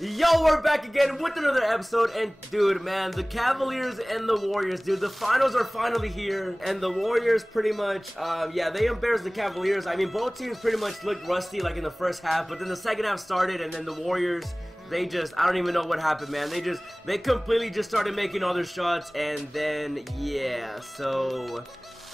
Yo, we're back again with another episode, and dude, man, the Cavaliers and the Warriors, dude, the finals are finally here, and the Warriors pretty much, uh, yeah, they embarrassed the Cavaliers. I mean, both teams pretty much looked rusty, like, in the first half, but then the second half started, and then the Warriors, they just, I don't even know what happened, man. They just, they completely just started making all their shots, and then, yeah, so...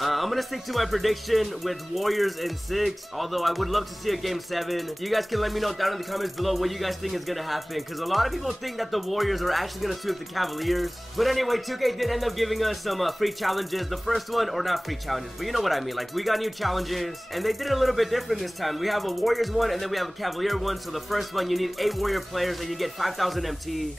Uh, I'm gonna stick to my prediction with Warriors in six. Although I would love to see a game seven. You guys can let me know down in the comments below what you guys think is gonna happen. Because a lot of people think that the Warriors are actually gonna sweep the Cavaliers. But anyway, 2K did end up giving us some uh, free challenges. The first one, or not free challenges, but you know what I mean. Like we got new challenges, and they did it a little bit different this time. We have a Warriors one, and then we have a Cavalier one. So the first one, you need eight Warrior players, and you get 5,000 MT.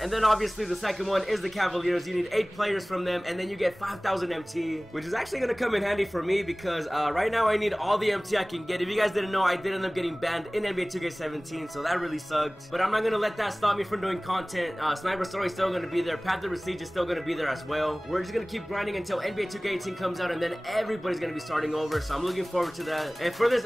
And then obviously the second one is the Cavaliers. You need eight players from them, and then you get 5,000 MT, which is actually gonna come in handy for me because uh, right now I need all the MT I can get. If you guys didn't know, I did end up getting banned in NBA 2K17, so that really sucked. But I'm not gonna let that stop me from doing content. Uh, Sniper Story is still gonna be there. Path to Prestige is still gonna be there as well. We're just gonna keep grinding until NBA 2K18 comes out, and then everybody's gonna be starting over. So I'm looking forward to that. And for this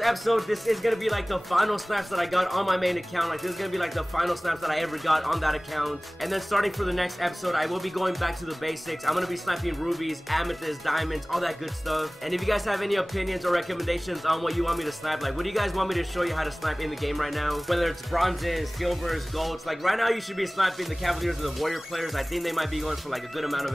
episode, this is gonna be like the final snaps that I got on my main account. Like this is gonna be like the final snaps that I ever got on that account. And then starting for the next episode, I will be going back to the basics. I'm gonna be sniping rubies, amethyst, diamonds, all that good stuff. And if you guys have any opinions or recommendations on what you want me to snipe. Like, what do you guys want me to show you how to snipe in the game right now? Whether it's bronzes, silvers, golds. Like, right now you should be sniping the Cavaliers and the Warrior players. I think they might be going for, like, a good amount of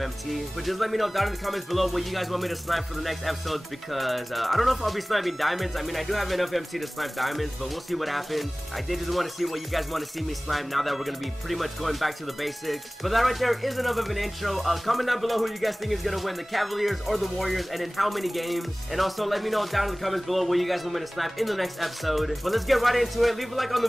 MT. But just let me know down in the comments below what you guys want me to snipe for the next episodes because uh, I don't know if I'll be sniping diamonds. I mean, I do have enough MT to snipe diamonds, but we'll see what happens. I did just want to see what you guys want to see me snipe now that we're going to be pretty much going back to the basics. But that right there is enough of an intro. Uh, comment down below who you guys think is going to win, the Cavaliers or the Warriors, and in how many games. And also let me know down in the comments below what you guys want me to snap in the next episode. But let's get right into it. Leave a like on the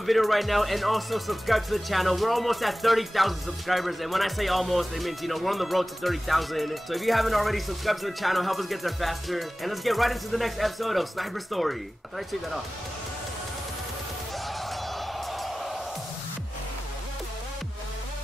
video right now and also subscribe to the channel. We're almost at 30,000 subscribers and when I say almost, it means, you know, we're on the road to 30,000. So if you haven't already, subscribe to the channel. Help us get there faster. And let's get right into the next episode of Sniper Story. I thought I took that off.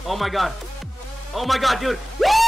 Oh my god. Oh my god, dude. Woo!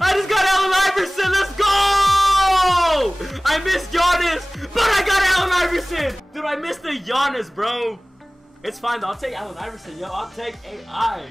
I just got Allen Iverson. Let's go! I missed Giannis, but I got Allen Iverson. Dude, I missed the Giannis, bro. It's fine, though. I'll take Allen Iverson, yo. I'll take AI.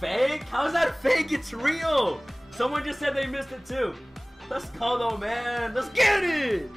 Fake? How's that fake? It's real. Someone just said they missed it, too. Let's go, though, man. Let's get it.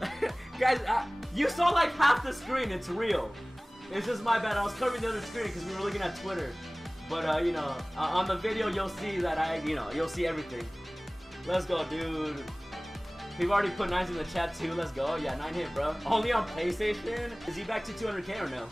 Guys, uh, you saw like half the screen. It's real. It's just my bad. I was covering the other screen because we were looking at Twitter. But, uh, you know, uh, on the video, you'll see that I, you know, you'll see everything. Let's go, dude. We've already put nines in the chat, too. Let's go. Yeah, nine hit, bro. Only on PlayStation? Is he back to 200k or no?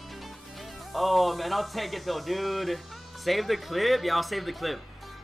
Oh, man, I'll take it, though, dude. Save the clip? Yeah, I'll save the clip.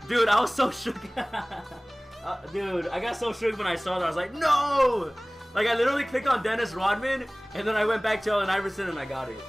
Dude, I was so shook. uh, dude, I got so shook when I saw that. I was like, no! Like, I literally clicked on Dennis Rodman, and then I went back to Allen Iverson, and I got it.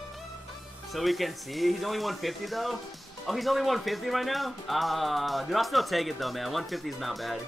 So we can see. He's only 150, though. Oh, he's only 150 right now? Uh, dude, I'll still take it though, man. 150 is not bad.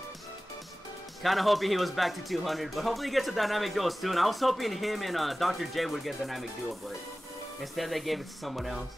Kind of hoping he was back to 200, but hopefully he gets a dynamic duo soon. I was hoping him and uh, Dr. J would get dynamic duo, but instead they gave it to someone else.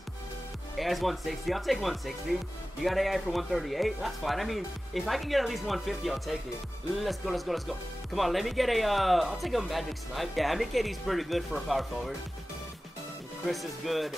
AI's 160. I'll take 160. You got AI for 138? That's fine. I mean, if I can get at least 150, I'll take it. Let's go, let's go, let's go. Come on, let me get a, uh, I'll take a magic snipe. Yeah, MKD's pretty good for a power forward. Chris is good.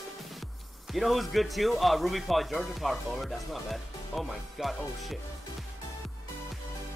You know who's good too? Uh, Ruby Paul Georgia power forward. That's not bad. Oh my god. Oh shit.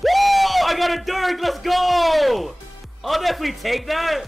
Woo! I got a Dirk. Let's go! I'll definitely take that.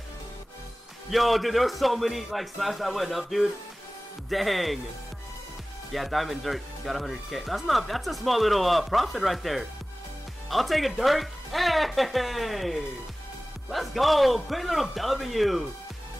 Yo, dude, there were so many like slaps that went up, dude. Dang. Yeah, Diamond Dirk got 100k. That's not. That's a small little uh, profit right there. I'll take a Dirk. Hey! Let's go. Quick little W.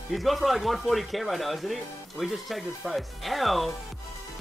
He's going for like 140k right now, isn't he? We just checked his price. L.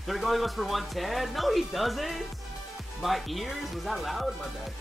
They're going us for 110? No, he doesn't. My ears? Was that loud? My bad.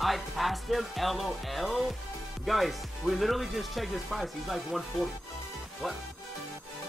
I passed him. LOL. Guys, we literally just checked his price. He's like 140. What?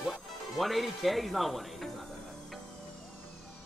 What? 180k? He's not 180. He's not that bad.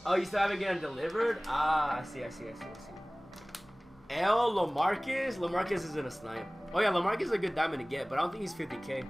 Oh, you still haven't gotten delivered? Ah, I see, I see, I see, I see. L. LaMarcus? LaMarcus isn't a snipe. Oh yeah, LaMarcus is a good diamond to get, but I don't think he's 50k.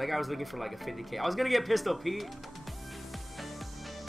That guy was looking for like a 50k. I was gonna get Pistol Pete.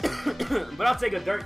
but I'll take a Dirk.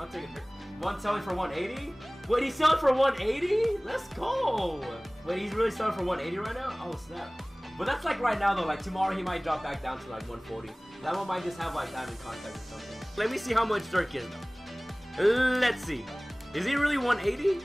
I'll take a Dirk. One selling for 180? Wait, he's selling for 180? Let's go. Wait, he's really selling for 180 right now? Oh, snap. But that's like right now though. Like tomorrow he might drop back down to like 140. That one might just have like diamond contact or something. Let me see how much Dirk is though. Let's see. Is he really 180?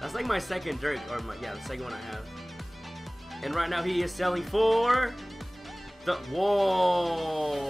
That's like my second Dirk, or my yeah, the second one I have. And right now he is selling for the whoa.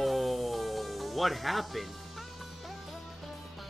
What happened?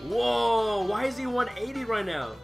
Whoa, why is he 180 right now?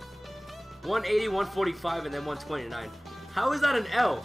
180, 145, and then 129. How is that an L?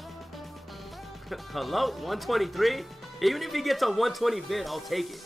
Hello? 123? Even if he gets a 120 bid, I'll take it.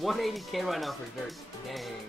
180k right now for Dirk. Dang.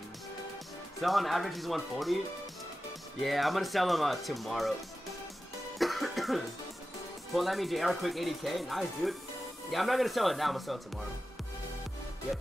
So on average he's 140? Yeah, I'm gonna sell him uh, tomorrow. Well, let me JR quick 80k. Nice, dude. Yeah, I'm not gonna sell it now. I'm gonna sell it tomorrow. Yep.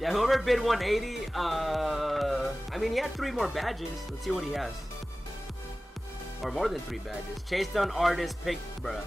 Yeah, whoever bid 180, uh, I mean, he had three more badges. Let's see what he has. Or more than three badges. Chase down artist, pick, bruh.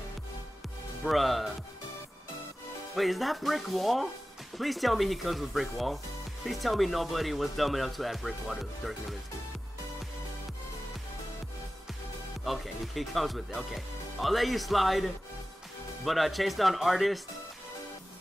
Bruh. Wait, is that brick wall? Please tell me he comes with brick wall. Please tell me nobody was dumb enough to add brick wall to Dirk Nowitzki. Okay, he, he comes with it. Okay, I'll let you slide. But uh, chase down artist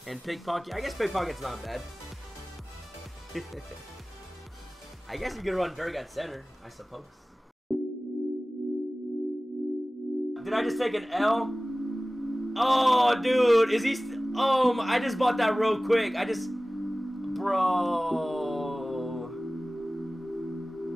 and pickpocket. I guess pickpocket's not bad. I guess you could run Dirk at center, I suppose. Did I just take an L? Oh, dude, is he? oh, I just bought that real quick. I just, bro.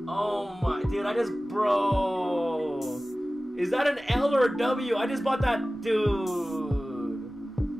Oh my, dude, I just, bro. Is that an L or a W? I just bought that, dude.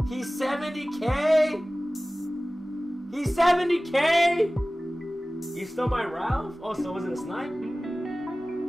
He's 70k. He's 70k. You stole my Ralph? Oh, so was it a snipe?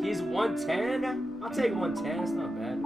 He's 110. I'll take 110. It's not bad.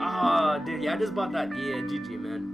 Ah, oh, dude, yeah, I just bought that. Yeah, GG, man.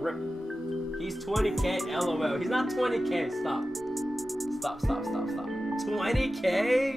Rip. He's 20k, lol. He's not 20k, stop. Stop, stop, stop, stop. 20k?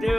Dude.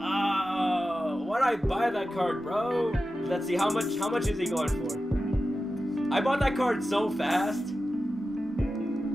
Oh, why'd I buy that card, bro? Let's see, how much, how much is he going for? I bought that card so fast.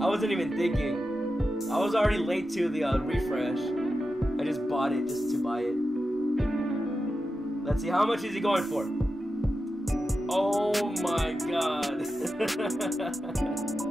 I wasn't even thinking. I was already late to the uh, refresh. I just bought it just to buy it. Let's see, how much is he going for? Oh my god.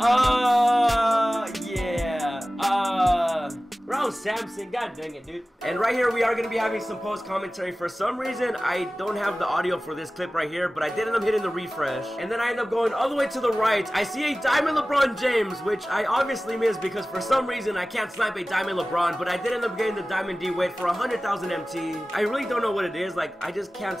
uh, yeah. Uh... Brown Samson, god dang it, dude. And right here, we are going to be having some post commentary. For some reason, I don't have the audio for this clip right here, but I did end up hitting the refresh. And then I end up going all the way to the right. I see a Diamond LeBron James, which I obviously missed because for some reason, I can't snipe a Diamond LeBron, but I did end up getting the Diamond D-Wade for 100,000 MT. I really don't know what it is. Like, I just can't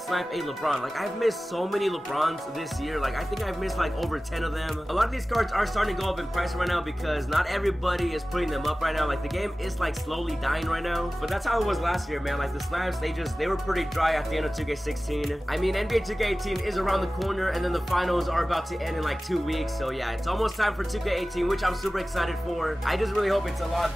snipe a LeBron. Like, I've missed so many LeBrons this year. Like, I think I've missed like over 10 of them. A lot of these cards are starting to go up in price right now because not everybody is putting them up right now. Like, the game is like slowly dying right now. But that's how it was last year, man. Like the snaps, they just they were pretty dry at the end of 2K16. I mean, NBA 2K18 is around the corner, and then the finals are about to end in like two weeks. So yeah, it's almost time for 2K18, which I'm super excited for. I just really hope it's a lot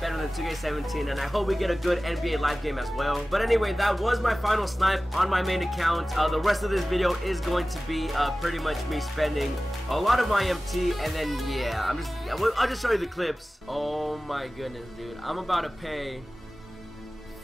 better than 2K17, and I hope we get a good NBA live game as well. But anyway, that was my final snipe on my main account. Uh, the rest of this video is going to be uh, pretty much me spending a lot of my MT, and then yeah, I'm just I'll just show you the clips. Oh my goodness, dude, I'm about to pay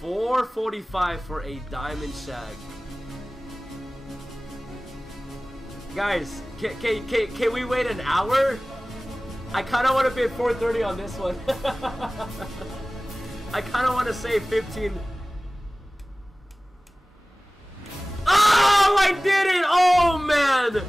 445 for a diamond Shaq. Guys, can, can, can, can we wait an hour? I kind of want to bid 430 on this one. I kind of want to save 15. Oh, I did it! Oh, man!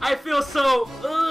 I feel so... Uh,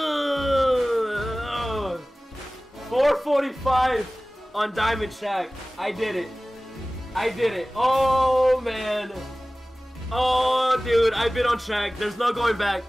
445 on Diamond Shaq. I did it. I did it. Oh, man. Oh, dude. I bid on Shaq. There's no going back.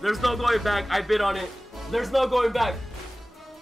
There's no going back. I bid on it. There's no going back.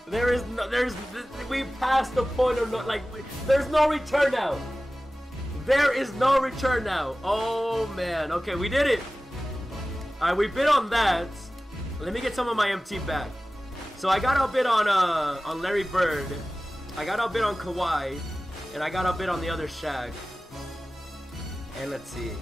There is no, there's, we passed the point of no, like, there's no return now. There is no return now. Oh, man. Okay, we did it. Alright, we bid on that. Let me get some of my MT back. So I got outbid on, uh, on Larry Bird. I got outbid on Kawhi, and I got outbid on the other Shaq. And let's see.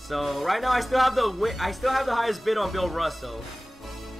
So right now I still have the I still have the highest bid on Bill Russell,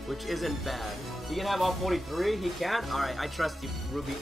which isn't bad. He can have all 43. He can. All right, I trust you, Ruby.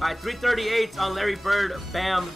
All right, 338 on Larry Bird. Bam.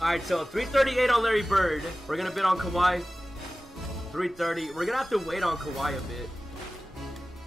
Alright, so 338 on Larry Bird. We're gonna bid on Kawhi. 330. We're gonna have to wait on Kawhi a bit.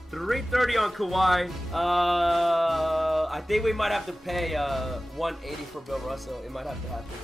330 on Kawhi. Uh, I think we might have to pay uh 180 for Bill Russell. It might have to happen.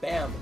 Bam.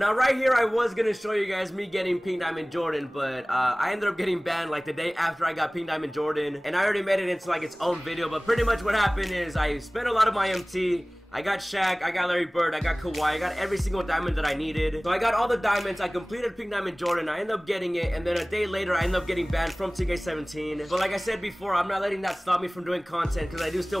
Now right here I was gonna show you guys me getting Pink Diamond Jordan but uh, I ended up getting banned like the day after I got Pink Diamond Jordan and I already made it into like its own video but pretty much what happened is I spent a lot of my MT I got Shaq, I got Larry Bird, I got Kawhi, I got every single diamond that I needed. So I got all the diamonds, I completed Pink Diamond Jordan, I ended up getting it, and then a day later I ended up getting banned from 2K17. But like I said before, I'm not letting that stop me from doing content, because I do still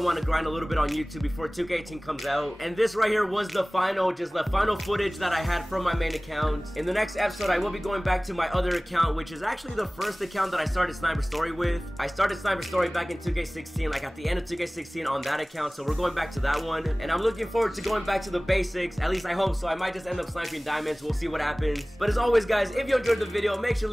want to grind a little bit on YouTube before 2K18 comes out. And this right here was the final, just the final footage that I had from my main account. In the next episode, I will be going back to my other account, which is actually the first account that I started Sniper Story with. I started Sniper Story back in 2K16, like at the end of 2K16 on that account, so we're going back to that one. And I'm looking forward to going back to the basics. At least I hope so. I might just end up sniping diamonds. We'll see what happens. But as always, guys, if you enjoyed the video, make sure to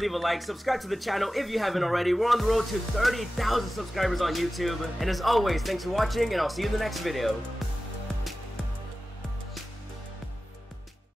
leave a like. Subscribe to the channel if you haven't already. We're on the road to 30,000 subscribers on YouTube. And as always, thanks for watching, and I'll see you in the next video.